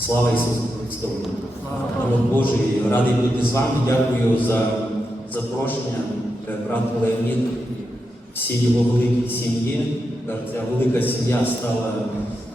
Слава Ісусу Христу! Народ Божий, радий бути з вами. Дякую за запрошення. Е, Брат Леонід, всі його великій сім'ї. Ця велика сім'я стала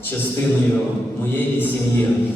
частиною моєї сім'ї.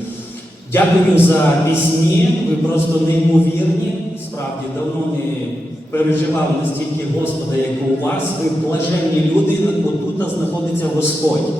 Дякую за пісні. Ви просто неймовірні. Справді давно не переживав настільки Господа, як у вас. Ви блаженні люди, бо знаходиться Господь.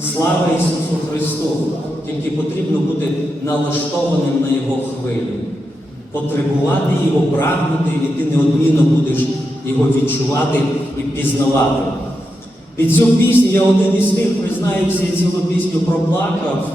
Слава Ісусу Христу! Тільки потрібно бути налаштованим на Його хвилю, потребувати Його, прагнути, і ти неодмінно будеш його відчувати і пізнавати. Під цю пісню я один із тих, признаюся, я цілу пісню проплакав.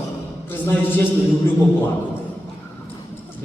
Признаюсь чесно, люблю поплакати.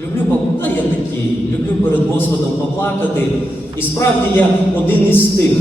Люблю поплакати, я такий, люблю перед Господом поплакати. І справді я один із тих.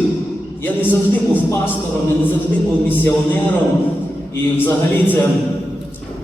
Я не завжди був пастором, я не завжди був місіонером. І взагалі це,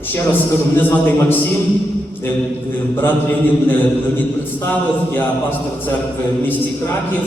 ще раз скажу, мене звати Максим, е, е, брат Леонід представив, я пастор церкви в місті Краків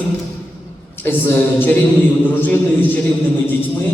з чарівною дружиною, з чарівними дітьми.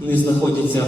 Вони знаходяться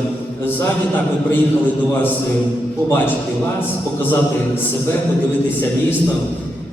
ззаді. Так, ми приїхали до вас е, побачити вас, показати себе, подивитися місто.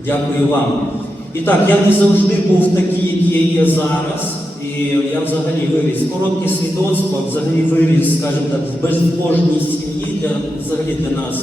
Дякую вам. І так, я не завжди був такий, який я є зараз. І я взагалі виріс коротке свідоцтво, взагалі виріс, скажімо так, в безбожній Для, взагалі для нас,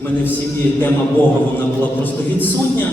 в мене в сім'ї тема Бога, вона була просто відсутня.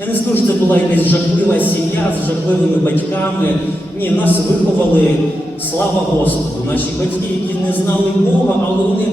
Я не скажу, що це була якась жахлива сім'я з жахливими батьками. Ні, нас виховали, слава Господу, наші батьки, які не знали Бога, але вони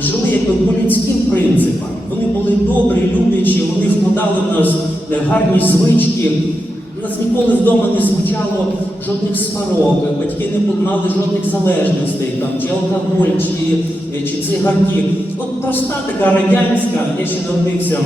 жили якби по людським принципам. Вони були добрі, люблячі, вони вкладали в нас гарні звички. Нас ніколи вдома не звучало жодних сварок, батьки не мали жодних залежностей, там, чи алкоголь, чи, чи цигарки. От проста така радянська, я ще народився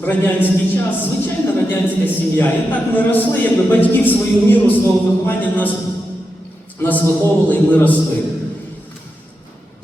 в радянський час, звичайна радянська сім'я. І так ми росли, якби батьки в свою міру свого виховання нас, нас виховували і ми росли.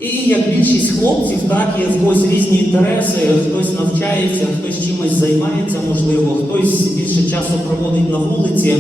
І як більшість хлопців, так, є когось різні інтереси, хтось навчається, хтось чимось займається, можливо, хтось більше часу проводить на вулиці.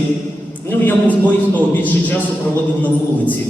Ну, я був той, хто більше часу проводив на вулиці.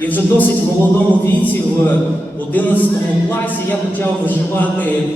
І вже досить в молодому віці, в 11 класі, я почав вживати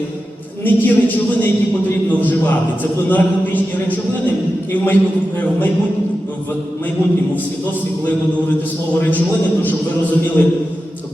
не ті речовини, які потрібно вживати. Це були наркотичні речовини, і в майбутньому, в майбутньому, в майбутньому в свідоцтві, коли я буду говорити слово речовини, то щоб ви розуміли,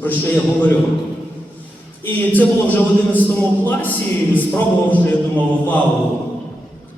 про що я говорю. І це було вже в 11 класі, спробувавши, я думав, вау,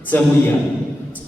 це моє.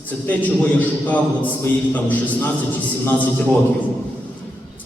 Це те, чого я шукав от своїх там 16 чи 17 років.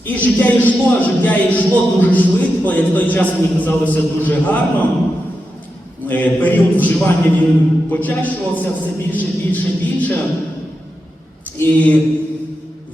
І життя йшло, життя йшло дуже швидко, як в той час мені казалося дуже гарно. Е, Період вживання він почащувався все більше, більше, більше. І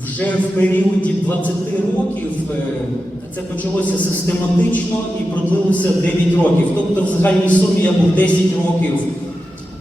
вже в періоді 20 років е, це почалося систематично і продлилося 9 років. Тобто в загальній сумі я був 10 років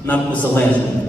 наркозалежним.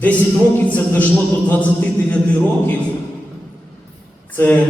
10 років це дійшло до 29 років. Це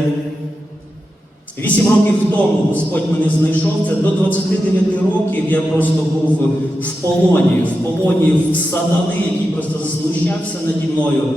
8 років тому Господь мене знайшов. Це до 29 років я просто був в полоні, в полоні в сатани, який просто знущався наді мною.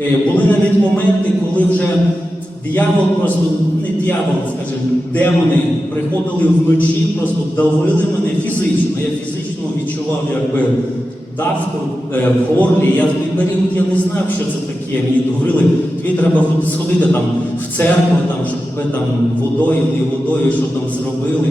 Е, Були навіть моменти, коли вже диявол просто, не диявол, скажімо, демони приходили вночі, просто давили мене фізично. Я фізично відчував якби давку е, в горлі. Я в той період я не знав, що це таке. Мені говорили, тобі треба сходити там в церкву, там, щоб тебе там водою, не водою, що там зробили.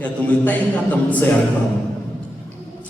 Я думаю, та яка там церква?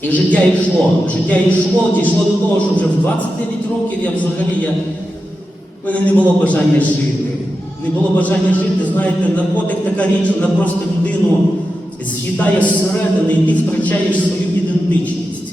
І життя йшло, життя йшло, дійшло до того, що вже в 29 років я взагалі я, в мене не було бажання жити. Не було бажання жити. Знаєте, наркотик така річ, вона просто людину з'їдає зсередини, і ти втрачаєш свою ідентичність.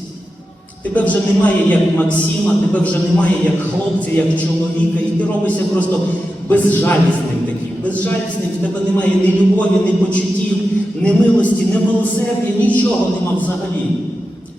Тебе вже немає як Максима, тебе вже немає як хлопця, як чоловіка, і ти робишся просто безжалісним таким. Безжалісним, в тебе немає ні любові, ні почуттів, ні милості, ні милосердя, нічого нема взагалі.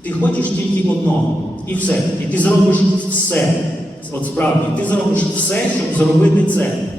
Ти хочеш тільки одного. І все. І ти зробиш все. От справді, ти зробиш все, щоб зробити це.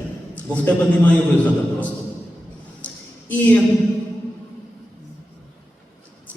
Бо в тебе немає виходу просто. І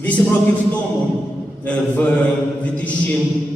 вісім років тому, е, в 2000,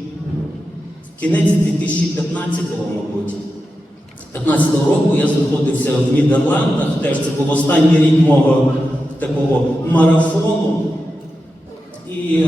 кінець 2015-го, мабуть, 15-го року я знаходився в Нідерландах, теж це був останній рік мого такого марафону. І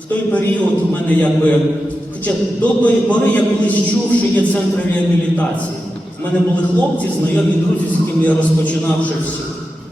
в той період у мене якби. Хоча до тої пори я колись чув, що є центр реабілітації. У мене були хлопці, знайомі друзі, з якими я розпочинав ще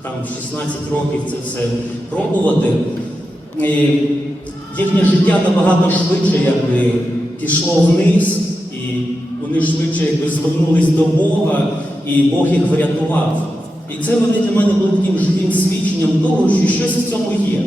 там 16 років це все пробувати. І їхнє життя набагато швидше якби, пішло вниз, і вони швидше якби, звернулись до Бога, і Бог їх врятував. І це вони для мене були таким живим свідченням того, що щось в цьому є.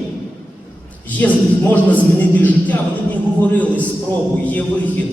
Є, можна змінити життя, вони мені говорили, спробуй, є вихід,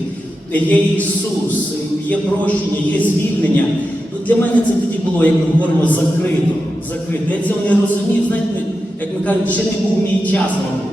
є Ісус, є прощення, є звільнення. Ну, для мене це тоді було, як ми говоримо, закрито. закрито. Я цього не розумів, знаєте, як ми кажемо, ще не був мій час, мабуть.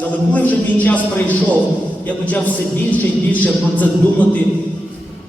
Але коли вже мій час прийшов, я почав все більше і більше про це думати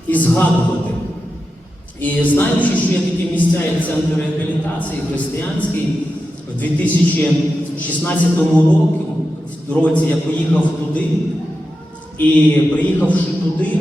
і згадувати. І знаючи, що є такі місця, як центр реабілітації християнський, в 2016 році, році я поїхав туди, і приїхавши туди,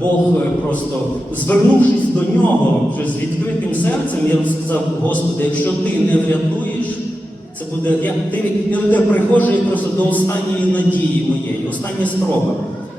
Бог е, просто звернувшись до нього вже з відкритим серцем, я сказав, Господи, якщо ти не врятуєш, це буде як ти я до приходжу і просто до останньої надії моєї, остання спроба.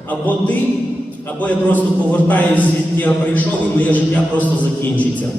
Або ти, або я просто повертаюся, я прийшов, і моє життя просто закінчиться.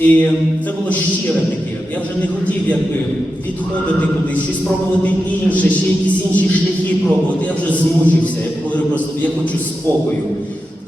І це було щире таке. Я вже не хотів якби відходити кудись, щось пробувати інше, ще якісь інші шляхи пробувати. Я вже змучився. Я говорю просто, я хочу спокою.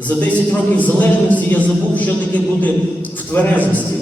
За 10 років залежності я забув, що таке бути в тверезості.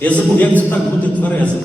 Я забув, як це так бути тверезим.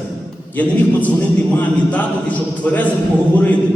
Я не міг подзвонити мамі, татові, щоб тверезим поговорити.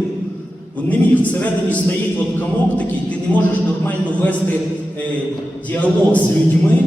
Він не міг всередині стоїть от комок такий, ти не можеш нормально вести е, діалог з людьми,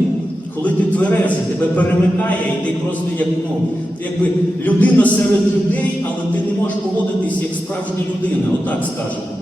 коли ти тверезий, тебе перемикає, і ти просто як ну, якби людина серед людей, але ти не можеш поводитись як справжня людина, отак скажемо.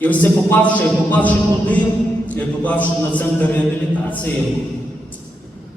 І ось це попавши, попавши туди, е, попавши на центр реабілітації,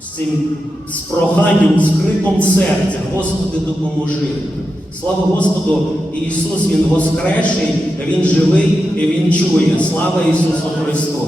з цим з проханням, з криком серця, Господи, допоможи. Слава Господу, Ісус, Він воскресший, Він живий і Він чує. Слава Ісусу Христу!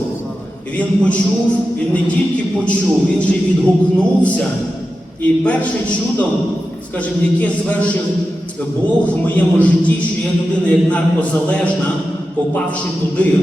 Він почув, Він не тільки почув, Він й відгукнувся. І перше чудо, скажімо, яке звершив Бог в моєму житті, що я людина як наркозалежна, попавши туди.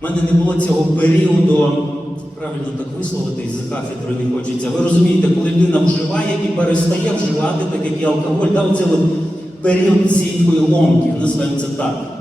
У мене не було цього періоду, правильно так висловитись за кафедрою не хочеться. Ви розумієте, коли людина вживає і перестає вживати, так як і алкоголь, дав от період цієї ломки, називаємо це так.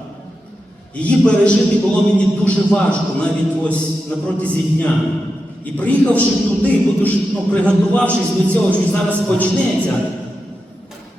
Її пережити було мені дуже важко, навіть ось на протязі дня. І приїхавши туди, будучи, ну, приготувавшись до цього, що зараз почнеться,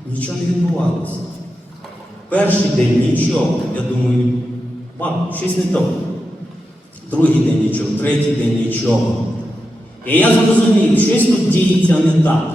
нічого не відбувалося. Перший день нічого. Я думаю, вау, щось не то. Другий день нічого, третій день нічого. І я зрозумів, щось тут діється не так.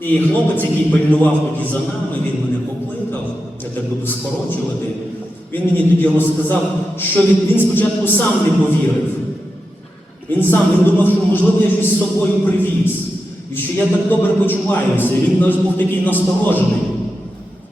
І хлопець, який пильнував тоді за нами, він мене покликав, я так буду скорочувати. Він мені тоді розказав, що він, він спочатку сам не повірив. Він сам він думав, що можливо я щось з собою привіз. І що я так добре почуваюся. І Він був такий насторожений.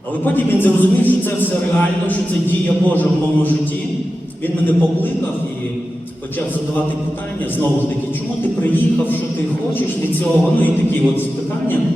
Але потім він зрозумів, що це все реально, що це дія Божа в моєму житті. Він мене покликав і почав задавати питання, знову ж таки, чому ти приїхав, що ти хочеш від цього? Ну і такі от питання.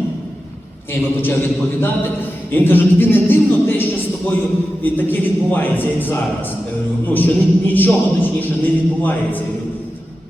Я йому почав відповідати. І він каже, тобі не дивно те, що з тобою і таке відбувається, як зараз. Е, Ну, що нічого точніше не відбувається.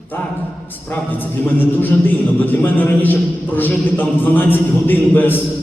Так, справді це для мене дуже дивно, бо для мене раніше прожити там 12 годин без,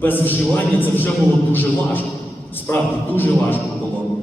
без вживання це вже було дуже важко. Справді дуже важко було.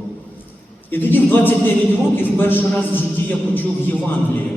І тоді в 29 років перший раз в житті я почув Євангеліє.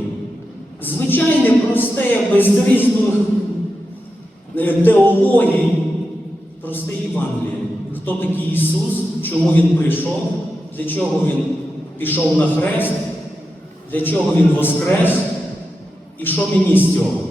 Звичайне, просте, без різних е, теологій, просте Євангеліє. Хто такий Ісус, чому Він прийшов, для чого Він пішов на хрест, для чого Він воскрес, і що мені з цього?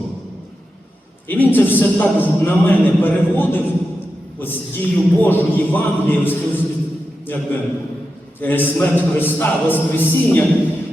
І він це все так на мене переводив, ось дію Божу, Євангелію, якби, е, смерть Христа, Воскресіння.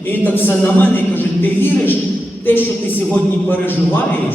І він так все на мене і каже, ти віриш, те, що ти сьогодні переживаєш,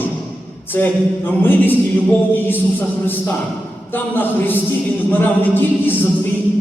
це милість і любов Ісуса Христа. Там на Христі Він вмирав не тільки за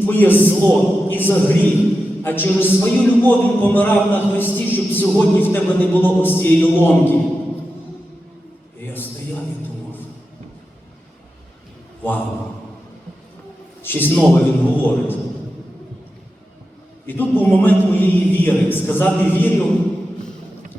твоє зло і за гріх, а через свою любов Він помирав на Христі, щоб сьогодні в тебе не було ось цієї ломки. І я стояв і думав, Вау! Щось нове він говорить. І тут був момент моєї віри. Сказати вірю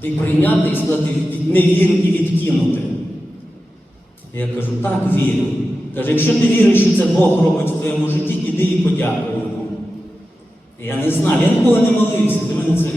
і прийняти, і сказати не вірю і відкинути. Я кажу, так, вірю. Каже, якщо ти віриш, що це Бог робить в твоєму житті, іди і подякуй йому. Я не знав, я ніколи не молився, для мене це.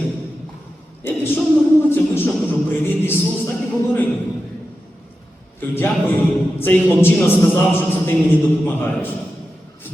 Я пішов на вулицю, вийшов, кажу, привіт, Ісус, так і говорив. Кажу, дякую. Цей хлопчина сказав, що це ти мені допомагаєш.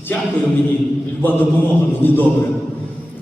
Дякую мені, люба допомога, мені добре.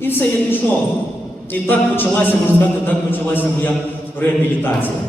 І все, я пішов. І так почалася, можна сказати, так почалася моя реабілітація.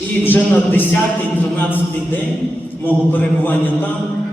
І вже на 10-12 день мого перебування там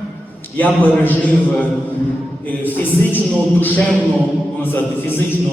я пережив е, фізичну, душевну, сказати, фізичну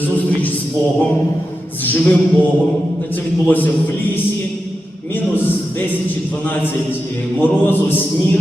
зустріч з Богом, з живим Богом. Це відбулося в лісі, мінус 10 чи 12 е, морозу, сніг.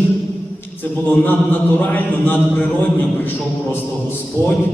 Це було наднатурально, надприродньо. Прийшов просто Господь,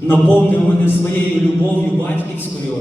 наповнив мене своєю любов'ю батьківською,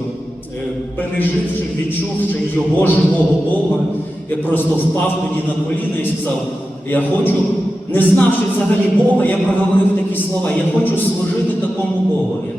е, переживши, відчувши його живого Бога. Я просто впав тоді на коліна і сказав: я хочу, не знавши взагалі Бога, я проговорив такі слова, я хочу служити такому Богові.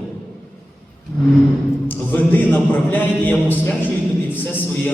Веди, направляй, і я посвячую тобі все своє,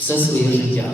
все своє життя.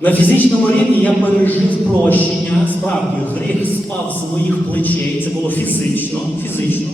На фізичному рівні я пережив прощення, справді гріх спав з моїх плечей, це було фізично, фізично.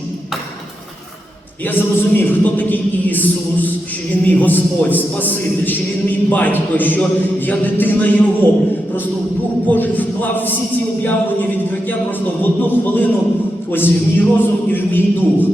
Я зрозумів, хто такий Ісус, що Він мій Господь, Спаситель, що Він мій батько, що я дитина Його. Просто Дух Божий вклав всі ці об'явлені відкриття просто в одну хвилину ось в мій розум і в мій дух.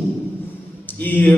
І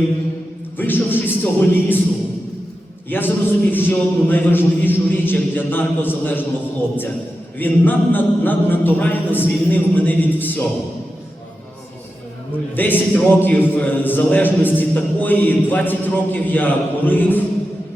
вийшовши з цього лісу, я зрозумів ще одну найважливішу річ як для наркозалежного хлопця. Він над, над, наднатурально звільнив мене від всього. 10 років е, залежності такої, 20 років я курив,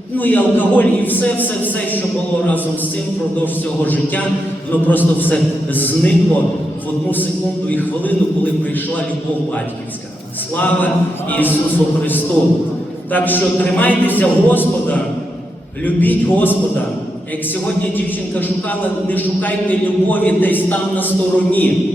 ну і алкоголь, і все, все, все, що було разом з цим впродовж всього життя, воно просто все зникло в одну секунду і хвилину, коли прийшла любов батьківська. Слава Ісусу Христу! Так що тримайтеся Господа, любіть Господа. Як сьогодні дівчинка шукала, не шукайте любові десь там на стороні.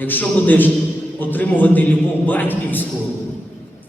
Якщо будеш отримувати любов батьківську,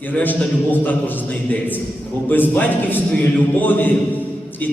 і решта любов також знайдеться. Бо без батьківської любові і,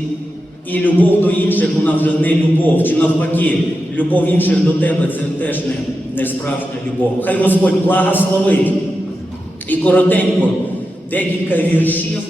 і любов до інших вона вже не любов, чи навпаки, любов інших до тебе це теж не, не справжня любов. Хай Господь благословить. І коротенько, декілька віршів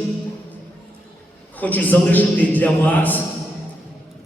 хочу залишити для вас.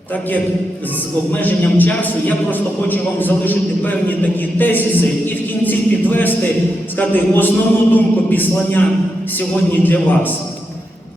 Так як з обмеженням часу я просто хочу вам залишити певні такі тезиси і в кінці підвести, сказати основну думку післання сьогодні для вас.